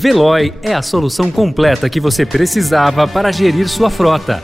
Veloy é a solução completa que você precisava para gerir sua frota.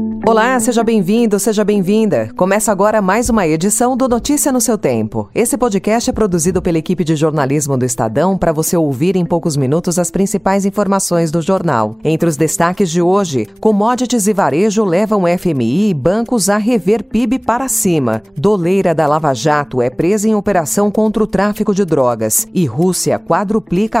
Olá, seja bem-vindo, seja bem-vinda. Começa agora mais uma edição do Notícia no seu Tempo. Esse podcast é produzido pela equipe de jornalismo do Estadão para você ouvir em poucos minutos as principais informações do jornal. Entre os destaques de hoje, commodities e varejo levam FMI e bancos a rever PIB para cima. Doleira da Lava Jato é presa em operação contra o tráfico de drogas. E Rússia quadruplica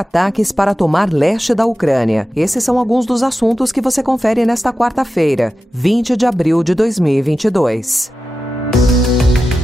ataques para tomar leste da Ucrânia. Esses são alguns dos assuntos que você confere nesta quarta-feira, 20 de abril de 2022.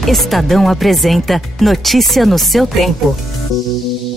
Estadão apresenta Notícia no seu tempo. A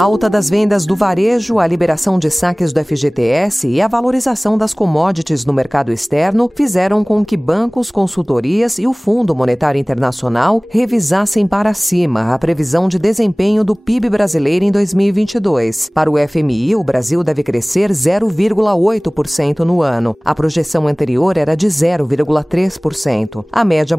alta das vendas do varejo, a liberação de saques do FGTS e a valorização das commodities no mercado externo fizeram com que bancos, consultorias e o Fundo Monetário Internacional revisassem para cima a previsão de desempenho do PIB brasileiro em 2022. Para o FMI, o Brasil deve crescer 0,8% no ano. A projeção anterior era de 0,3%. A média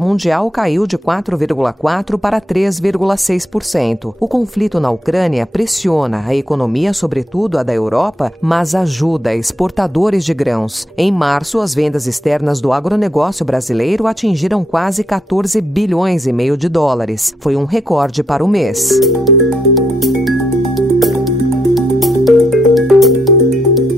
mundial caiu de 4,4% para 3,6%. O conflito na Ucrânia pressionou a economia, sobretudo a da Europa, mas ajuda exportadores de grãos. Em março, as vendas externas do agronegócio brasileiro atingiram quase 14 bilhões e meio de dólares. Foi um recorde para o mês.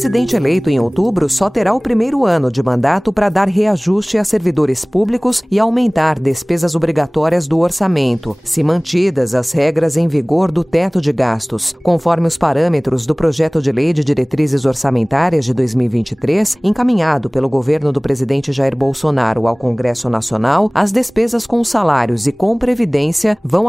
Presidente eleito em outubro só terá o primeiro ano de mandato para dar reajuste a servidores públicos e aumentar despesas obrigatórias do orçamento, se mantidas as regras em vigor do teto de gastos, conforme os parâmetros do projeto de lei de diretrizes orçamentárias de 2023, encaminhado pelo governo do presidente Jair Bolsonaro ao Congresso Nacional, as despesas com salários e com previdência vão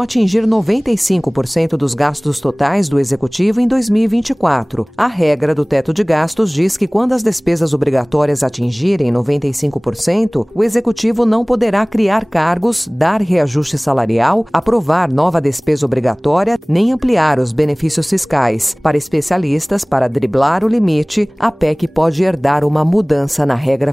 atingir 95% dos gastos totais do executivo em 2024. A regra do teto de de Gastos diz que quando as despesas obrigatórias atingirem 95%, o executivo não poderá criar cargos, dar reajuste salarial, aprovar nova despesa obrigatória, nem ampliar os benefícios fiscais. Para especialistas, para driblar o limite, a PEC pode herdar uma mudança na regra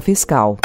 fiscal.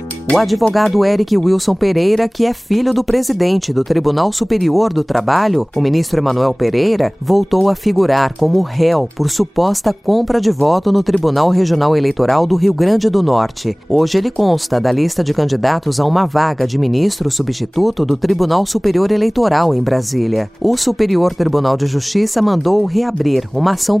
O advogado Eric Wilson Pereira, que é filho do presidente do Tribunal Superior do Trabalho, o ministro Emanuel Pereira, voltou a figurar como réu por suposta compra de voto no Tribunal Regional Eleitoral do Rio Grande do Norte. Hoje ele consta da lista de candidatos a uma vaga de ministro substituto do Tribunal Superior Eleitoral em Brasília. O Superior Tribunal de Justiça mandou reabrir uma ação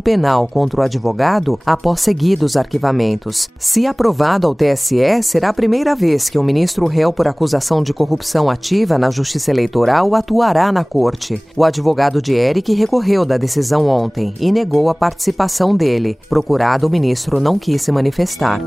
penal contra o advogado após seguidos arquivamentos. Se aprovado ao TSE, será a primeira vez que o ministro réu por acusação de corrupção ativa na Justiça Eleitoral atuará na corte. O advogado de Eric recorreu da decisão ontem e negou a participação dele. Procurado, o ministro não quis se manifestar.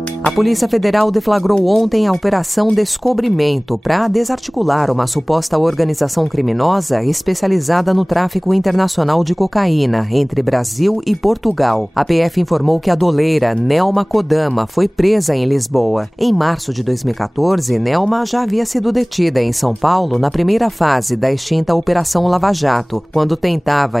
A Polícia Federal deflagrou ontem a Operação Descobrimento para desarticular uma suposta organização criminosa especializada no tráfico internacional de cocaína entre Brasil e Portugal. A PF informou que a doleira Nelma Kodama foi presa em Lisboa. Em março de 2014, Nelma já havia sido detida em São Paulo na primeira fase da extinta Operação Lava Jato, quando tentava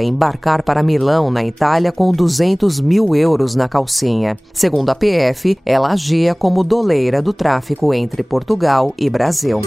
embarcar para Milão, na Itália, com 200 mil euros na calcinha. Segundo a PF, ela agia como doleira do tráfico entre Portugal e Brasil.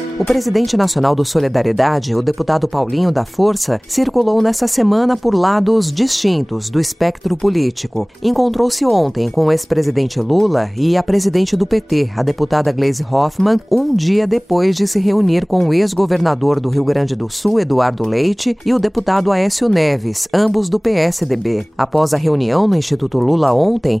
O presidente nacional do Solidariedade, o deputado Paulinho da Força, circulou nessa semana por lados distintos do espectro político. Encontrou-se ontem com o ex-presidente Lula e a presidente do PT, a deputada Gleisi Hoffmann, um dia depois de se reunir com o ex-governador do Rio Grande do Sul, Eduardo Leite, e o deputado Aécio Neves, ambos do PSDB. Após a reunião no Instituto Lula ontem,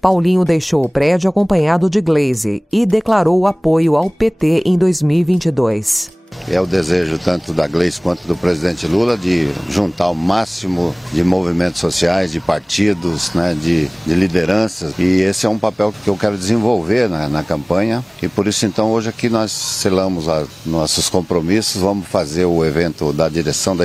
Paulinho deixou o prédio acompanhado de Gleisi e declarou apoio ao PT em 2022. É o desejo tanto da Gleice quanto do presidente Lula de juntar o máximo de movimentos sociais, de partidos, né, de, de lideranças. E esse é um papel que eu quero desenvolver na, na campanha. E por isso, então, hoje aqui nós selamos a, nossos compromissos. Vamos fazer o evento da direção da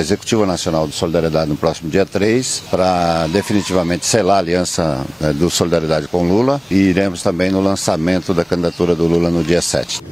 Executiva Nacional de Solidariedade no próximo dia 3, para definitivamente selar a aliança né, do Solidariedade com Lula. E iremos também no lançamento da candidatura do Lula no dia 7.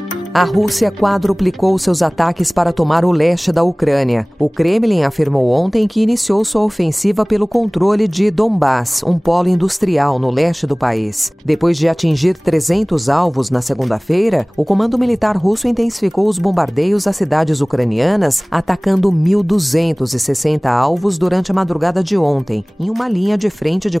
A Rússia quadruplicou seus ataques para tomar o leste da Ucrânia. O Kremlin afirmou ontem que iniciou sua ofensiva pelo controle de Donbass, um polo industrial no leste do país. Depois de atingir 300 alvos na segunda-feira, o comando militar russo intensificou os bombardeios às cidades ucranianas, atacando 1.260 alvos durante a madrugada de ontem, em uma linha de frente de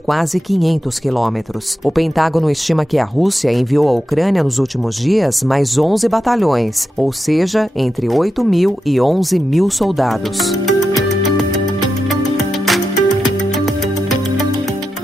quase 500 quilômetros. O Pentágono estima que a Rússia enviou à Ucrânia nos últimos dias mais 11 batalhões batalhões, ou seja, entre 8 mil e 11 mil soldados.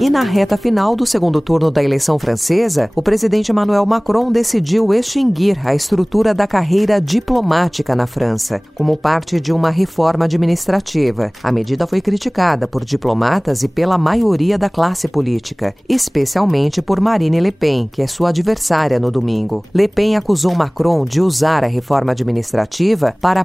E na reta final do segundo turno da eleição francesa, o presidente Emmanuel Macron decidiu extinguir a estrutura da carreira diplomática na França, como parte de uma reforma administrativa. A medida foi criticada por diplomatas e pela maioria da classe política, especialmente por Marine Le Pen, que é sua adversária no domingo. Le Pen acusou Macron de usar a reforma administrativa para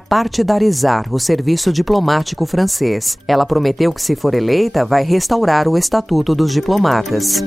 partidarizar o serviço diplomático francês. Ela prometeu que, se for eleita, vai restaurar o estatuto do dos diplomatas.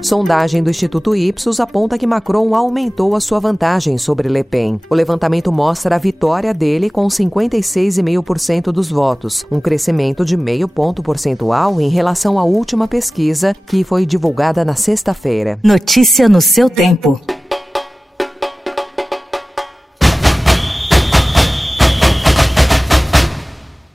Sondagem do Instituto Ipsos aponta que Macron aumentou a sua vantagem sobre Le Pen. O levantamento mostra a vitória dele com 56,5% dos votos, um crescimento de meio ponto percentual em relação à última pesquisa, que foi divulgada na sexta-feira. Notícia no seu tempo.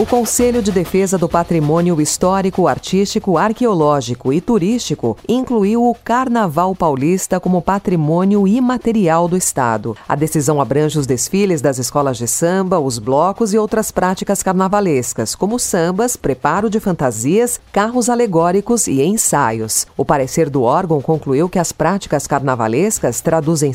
O Conselho de Defesa do Patrimônio Histórico, Artístico, Arqueológico e Turístico incluiu o Carnaval Paulista como patrimônio imaterial do Estado. A decisão abrange os desfiles das escolas de samba, os blocos e outras práticas carnavalescas, como sambas, preparo de fantasias, carros alegóricos e ensaios. O parecer do órgão concluiu que as práticas carnavalescas traduzem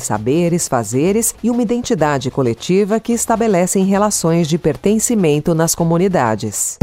saberes, fazeres e uma identidade coletiva que estabelecem relações de pertencimento nas comunidades cidades.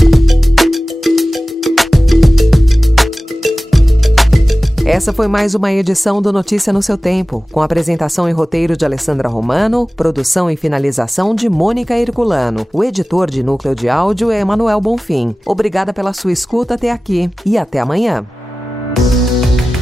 Essa foi mais uma edição do Notícia no seu tempo, com apresentação e roteiro de Alessandra Romano, produção e finalização de Mônica Herculano. O editor de núcleo de áudio é Emanuel Bonfim. Obrigada pela sua escuta até aqui e até amanhã.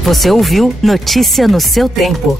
Você ouviu Notícia no seu tempo.